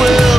will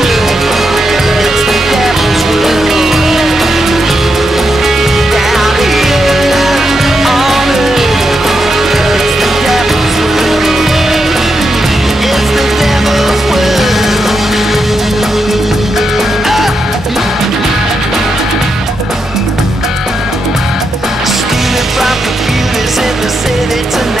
in the city tonight.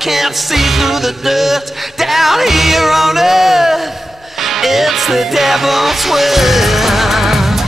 can't see through the dirt down here on earth. It's the devil's world.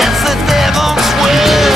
It's the devil's world.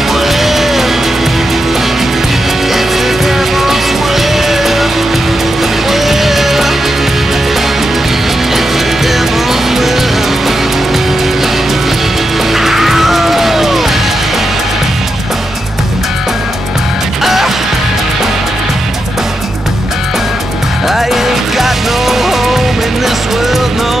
I ain't got no home in this world, no